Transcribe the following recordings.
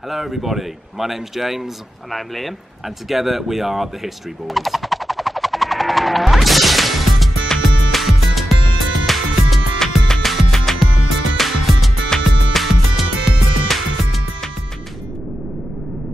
Hello, everybody. My name's James, And I'm Liam. and together we are the History Boys.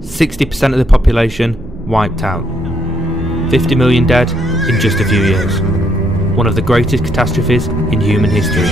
Sixty percent of the population wiped out. Fifty million dead in just a few years. One of the greatest catastrophes in human history.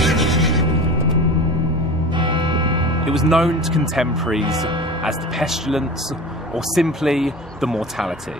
It was known to contemporaries as the pestilence or simply the mortality.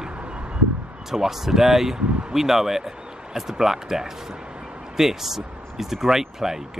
To us today, we know it as the Black Death. This is the Great Plague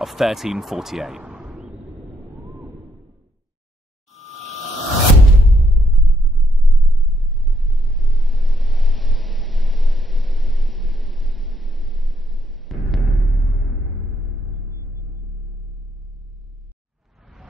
of 1348.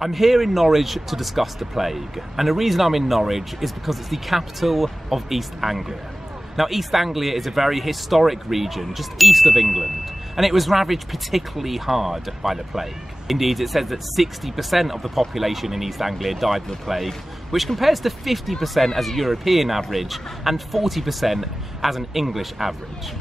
I'm here in Norwich to discuss the plague, and the reason I'm in Norwich is because it's the capital of East Anglia. Now, East Anglia is a very historic region just east of England, and it was ravaged particularly hard by the plague. Indeed, it says that 60% of the population in East Anglia died of the plague, which compares to 50% as a European average and 40% as an English average.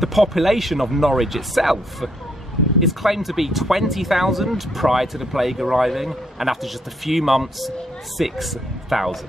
The population of Norwich itself is claimed to be 20,000 prior to the plague arriving, and after just a few months, 6,000.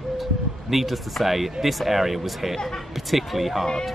Needless to say, this area was hit particularly hard.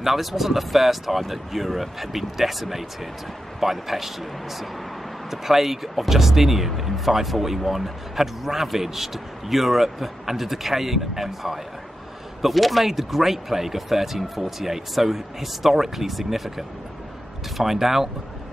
Now, this wasn't the first time that Europe had been decimated by the pestilence. The plague of Justinian in 541 had ravaged Europe and a decaying empire. But what made the Great Plague of 1348 so historically significant? To find out,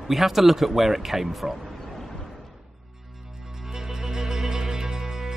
we have to look at where it came from.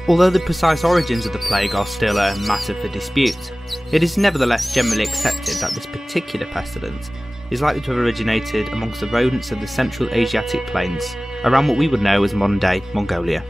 Although the precise origins of the plague are still a matter for dispute, it is nevertheless generally accepted that this particular pestilence is likely to have originated amongst the rodents of the Central Asiatic plains, around what we would know as modern day Mongolia.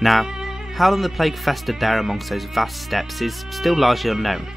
Now, how long the plague festered there amongst those vast steppes is still largely unknown.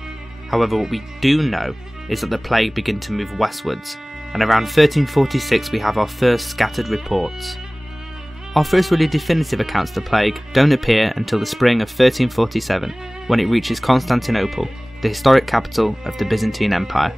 However, what we do know is that the plague began to move westwards, and around 1346 we have our first scattered reports. Our first really definitive accounts of the plague don't appear until the spring of 1347, when it reaches Constantinople, the historic capital of the Byzantine Empire.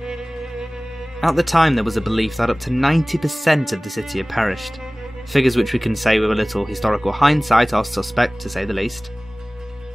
At the time, there was a belief that up to 90% of the city had perished, figures which we can say with a little historical hindsight are suspect to say the least.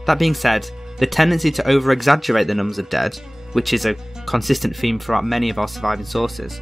That being said, the tendency to over exaggerate the numbers of dead, which is a consistent theme throughout many of our surviving sources,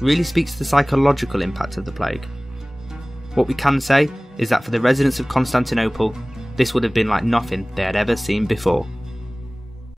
really speaks to the psychological impact of the plague. What we can say is that for the residents of Constantinople, this would have been like nothing they had ever seen before.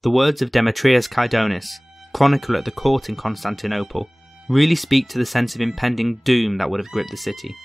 The words of Demetrius Kydones, chronicler at the court in Constantinople, really speak to the sense of impending doom that would have gripped the city.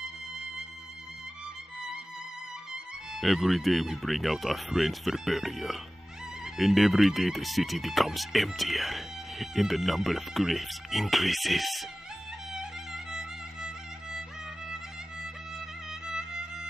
Every day we bring out our friends for burial. And every day the city becomes emptier, and the number of graves increases.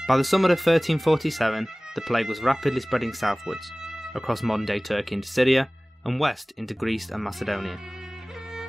By the summer of 1347, the plague was rapidly spreading southwards, across modern day Turkey into Syria, and west into Greece and Macedonia.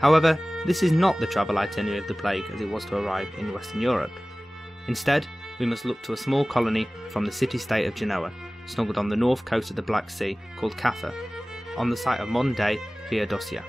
However, this is not the travel itinerary of the plague as it was to arrive in Western Europe. Instead, we must look to a small colony from the city state of Genoa, snuggled on the north coast of the Black Sea, called Kaffa, on the site of modern day Theodosia.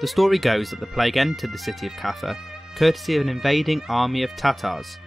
The story goes that the plague entered the city of Kaffa courtesy of an invading army of Tatars,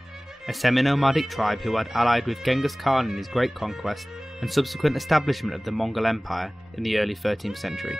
a semi nomadic tribe who had allied with Genghis Khan in his great conquest and subsequent establishment of the Mongol Empire in the early 13th century.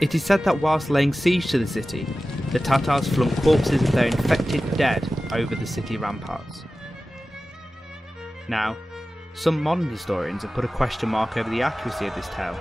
It is said that whilst laying siege to the city, the Tatars flung corpses of their infected dead over the city ramparts. Now, some modern historians have put a question mark over the accuracy of this tale.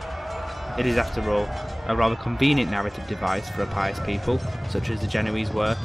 It is, after all, a rather convenient narrative device for a pious people, such as the Genoese were,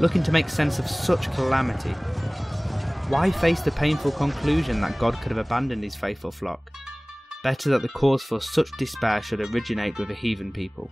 looking to make sense of such calamity. Why face the painful conclusion that God could have abandoned his faithful flock? Better that the cause for such despair should originate with a heathen people.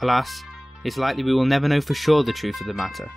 Alas, it's likely we will never know for sure the truth of the matter.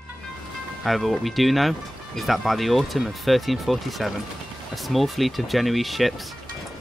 However, what we do know is that by the autumn of 1347, a small fleet of Genoese ships,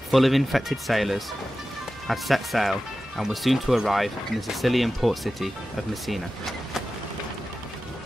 full of infected sailors, had set sail and was soon to arrive in the Sicilian port city of Messina.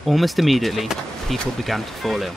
Almost immediately, people began to fall ill.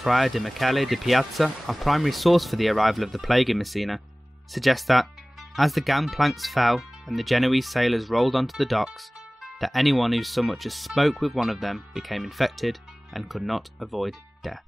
Friar de Michele de Piazza, our primary source for the arrival of the plague in Messina, suggests that, as the gangplanks fell and the Genoese sailors rolled onto the docks, that anyone who so much as spoke with one of them became infected and could not avoid death.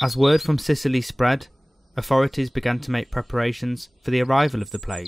As word from Sicily spread, authorities began to make preparations for the arrival of the plague.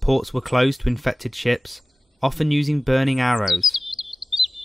Ports were closed to infected ships, often using burning arrows.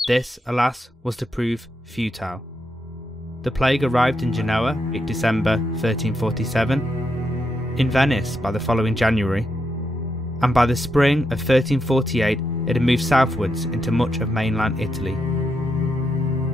This, alas, was to prove futile. The plague arrived in Genoa in December 1347, in Venice by the following January, and by the spring of 1348 it had moved southwards into much of mainland Italy.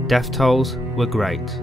Death tolls were great.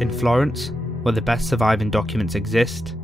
In Florence, where the best surviving documents exist,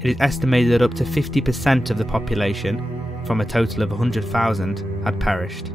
it is estimated that up to 50% of the population, from a total of 100,000, had perished.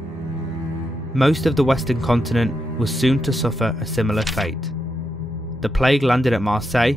Most of the western continent was soon to suffer a similar fate. The plague landed at Marseille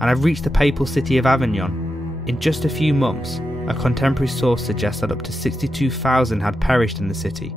and had reached the papal city of Avignon. In just a few months, a contemporary source suggests that up to 62,000 had perished in the city.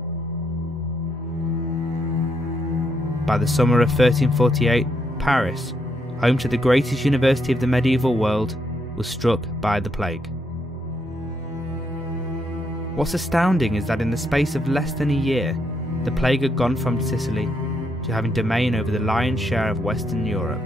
By the summer of 1348, Paris, home to the greatest university of the medieval world, was struck by the plague. What's astounding is that in the space of less than a year, the plague had gone from Sicily to having domain over the lion's share of Western Europe.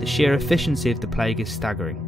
The sheer efficiency of the plague is staggering.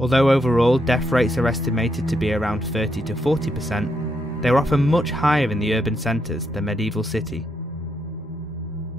Although overall death rates are estimated to be around 30 to 40%, they are often much higher in the urban centres than medieval city.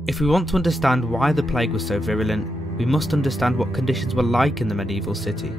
If we want to understand why the plague was so virulent, we must understand what conditions were like in the medieval city.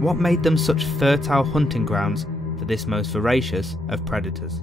What made them such fertile hunting grounds for this most voracious of predators?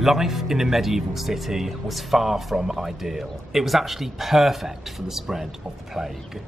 Life in a medieval city was far from ideal. It was actually perfect for the spread of the plague.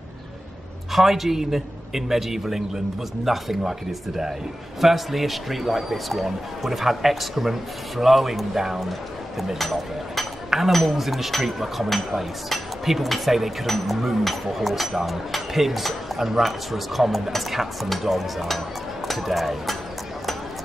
Hygiene in medieval England was nothing like it is today. Firstly, a street like this one would have had excrement flowing down the middle of it. Animals in the street were commonplace. People would say they couldn't move for horse dung. Pigs and rats were as common as cats and dogs are today.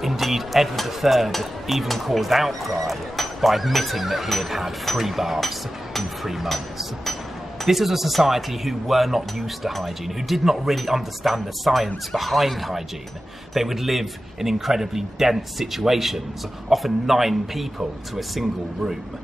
Indeed, Edward III even caused outcry by admitting that he had had free baths in three months. This is a society who were not used to hygiene, who did not really understand the science behind hygiene. They would live in incredibly dense situations, often nine people to a single room.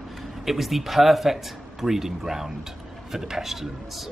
It was the perfect breeding ground for the pestilence.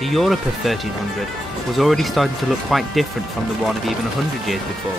The Europe of 1300 was already starting to look quite different from the one of even 100 years before.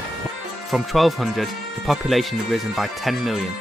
From 1200, the population had risen by 10 million,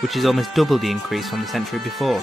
which is almost double the increase from the century before.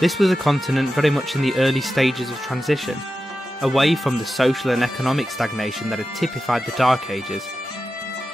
This was a continent very much in the early stages of transition, away from the social and economic stagnation that had typified the Dark Ages.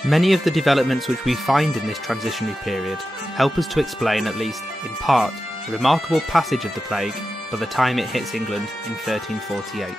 Many of the developments which we find in this transitionary period help us to explain, at least in part, the remarkable passage of the plague by the time it hits England in 1348.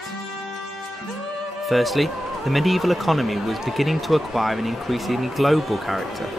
Firstly, the medieval economy was beginning to acquire an increasingly global character.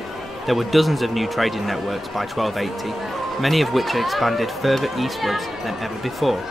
There were dozens of new trading networks by 1280, many of which expanded further eastwards than ever before.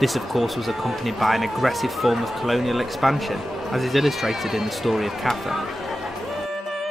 This, of course, was accompanied by an aggressive form of colonial expansion, as is illustrated in the story of Caffa.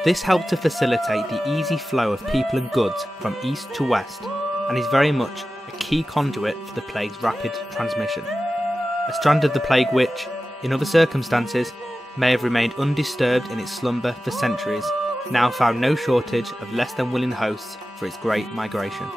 This helped to facilitate the easy flow of people and goods from east to west, and is very much a key conduit for the plague's rapid transmission. A strand of the plague which, in other circumstances, may have remained undisturbed in its slumber for centuries, now found no shortage of less than willing hosts for its great migration.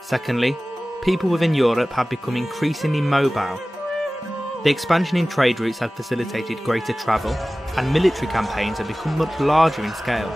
Secondly, people within Europe had become increasingly mobile. The expansion in trade routes had facilitated greater travel, and military campaigns had become much larger in scale.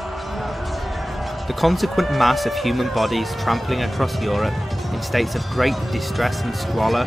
The consequent mass of human bodies trampling across Europe states of great distress and squalor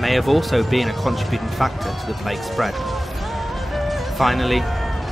may have also been a contributing factor to the plague spread. Finally,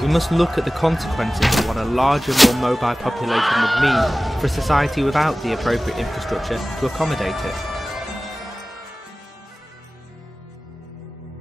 we must look at the consequences of what a larger, more mobile population would mean for a society without the appropriate infrastructure to accommodate it.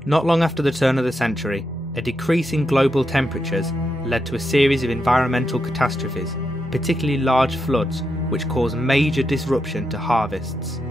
Not long after the turn of the century, a decrease in global temperatures led to a series of environmental catastrophes, particularly large floods, which caused major disruption to harvests.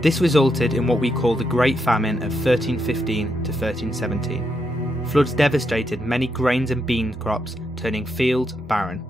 This resulted in what we call the Great Famine of 1315 to 1317. Floods devastated many grains and bean crops, turning fields barren.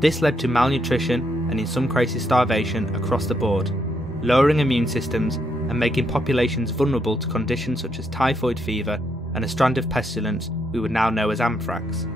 This led to malnutrition and, in some cases, starvation across the board, lowering immune systems and making populations vulnerable to conditions such as typhoid fever and a strand of pestilence we would now know as anthrax.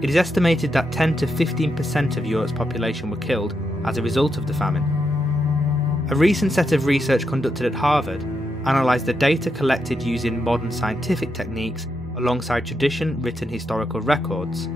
It is estimated that 10 to 15% of Europe's population were killed as a result of the famine. A recent set of research conducted at Harvard analysed the data collected using modern scientific techniques alongside tradition written historical records.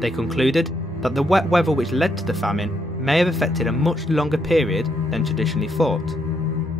They concluded that the wet weather which led to the famine may have affected a much longer period than traditionally thought.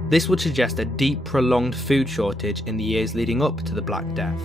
This would suggest a deep, prolonged food shortage in the years leading up to the Black Death.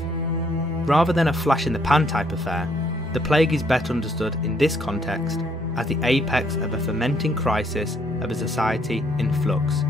Rather than a flash in the pan type affair, the plague is better understood in this context as the apex of a fermenting crisis of a society in flux,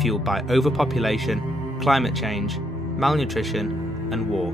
fueled by overpopulation, climate change, malnutrition, and war.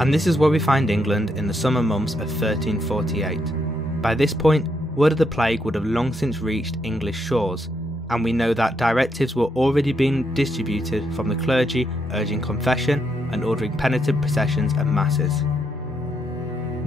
And this is where we find England in the summer months of 1348. By this point, word of the plague would have long since reached English shores, and we know that directives were already being distributed from the clergy urging confession and ordering penitent processions and masses.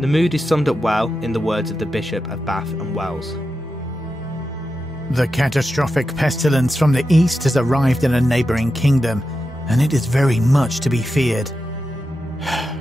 The mood is summed up well in the words of the Bishop of Bath and Wells. The catastrophic pestilence from the east has arrived in a neighbouring kingdom, and it is very much to be feared.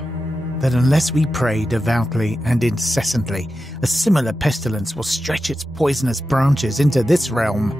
that unless we pray devoutly and incessantly, a similar pestilence will stretch its poisonous branches into this realm.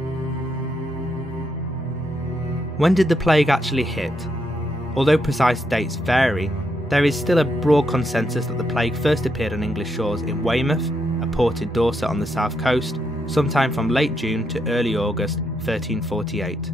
When did the plague actually hit? Although precise dates vary, there is still a broad consensus that the plague first appeared on English shores in Weymouth, a port in Dorset on the south coast, sometime from late June to early August 1348.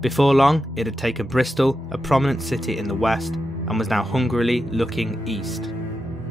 Before long, it had taken Bristol, a prominent city in the west, and was now hungrily looking east.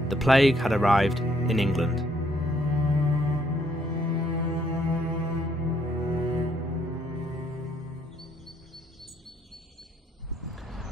The plague had arrived in England.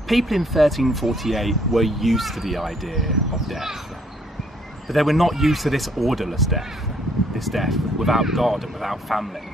People in 1348 were used to the idea of death, but they were not used to this orderless death, this death without God and without family.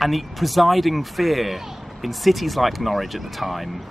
And the presiding fear in cities like Norwich at the time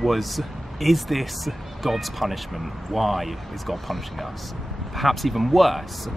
was is this God's punishment? Why is God punishing us? Perhaps even worse,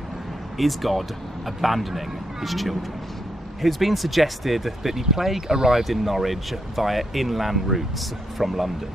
is God abandoning his children? It's been suggested that the plague arrived in Norwich via inland routes from London.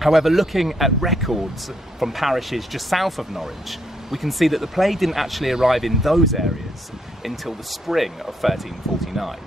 However, looking at records from parishes just south of Norwich, we can see that the plague didn't actually arrive in those areas until the spring of 1349.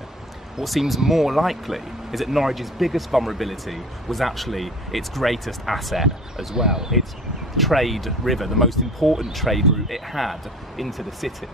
What seems more likely is that Norwich's biggest vulnerability was actually its greatest asset as well. Its trade river, the most important trade route it had into the city.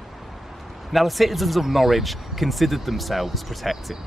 Now, the citizens of Norwich considered themselves protected.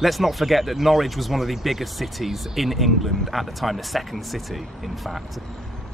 Let's not forget that Norwich was one of the biggest cities in England at the time, the second city, in fact.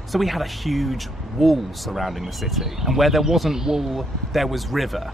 So we had a huge wall surrounding the city, and where there wasn't wall, there was river.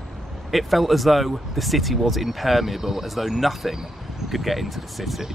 It felt as though the city was impermeable, as though nothing could get into the city.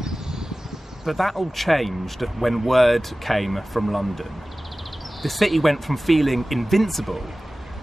But that all changed when word came from London. The city went from feeling invincible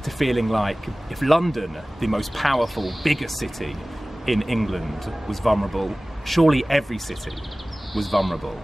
to feeling like if London, the most powerful, biggest city in England, was vulnerable, surely every city was vulnerable.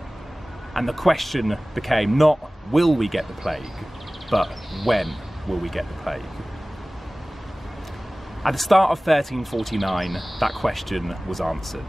And the question became not will we get the plague, but when will we get the plague? At the start of 1349, that question was answered.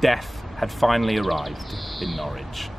Death had finally arrived in Norwich.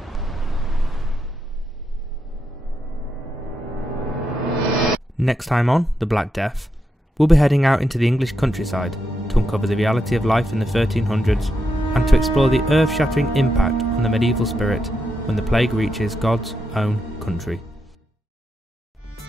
Next time on The Black Death, we'll be heading out into the English countryside to uncover the reality of life in the 1300s and to explore the earth shattering impact on the medieval spirit when the plague reaches God's own country.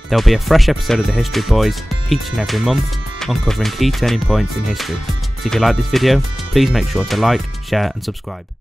There'll be a fresh episode of the History Boys each and every month, uncovering key turning points in history. So if you like this video, please make sure to like, share and subscribe.